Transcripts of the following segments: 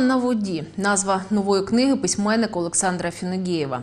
на воді назва нової книги письменника Олександра Фіногєєва.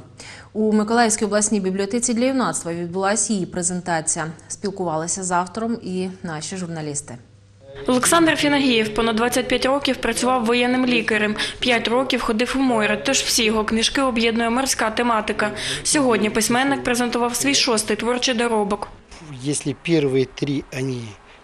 У Миколаївській обласній бібліотеці для юнацтва відбулася її презентація. Спілкувалися з автором і наші журналісти. Олександр Фінагієв понад 25 років працював воєнним лікарем, 5 років ходив у море, тож всі його книжки об'єднує морська тематика. Сьогодні письменник презентував свій шостий творчий доробок. Если первые три, они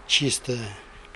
чисто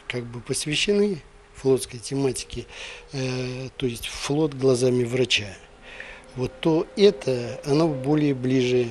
как бы посвящены флотской тематике, э, то есть флот глазами врача, вот то это, оно более ближе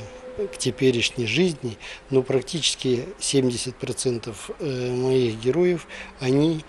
к теперешней жизни, но практически 70% э, моих героев, они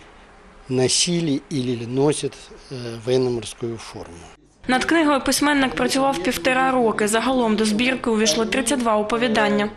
носили или носят э, военно-морскую форму. Над книгою письменник працював півтора роки. Загалом до збірки увійшло 32 оповідання.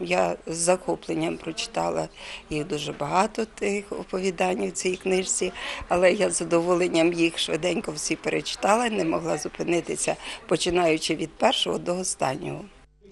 Я з захопленням прочитала їх дуже багато тих оповідань у цій книжці, але я з задоволенням їх швиденько всі перечитала, не могла зупинитися, починаючи від першого до останнього.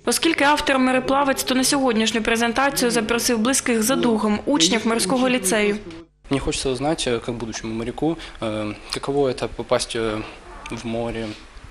Оскільки автор мореплавець, то на сьогоднішню презентацію запросив близьких за духом учнів морського ліцею. Мне хочется узнать, э, как будущему моряку, э, каково это попасть э, в море,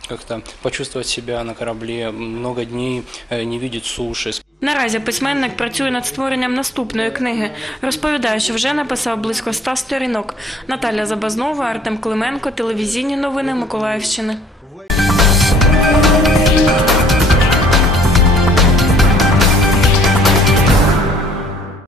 как-то почувствовать себя на корабле, много дней э, не видеть суши. Наразі письменник працює над створенням наступної книги. Розповідає, що вже написав близько ста сторінок. Наталя Забазнова, Артем Клименко, телевізійні новини Миколаївщини.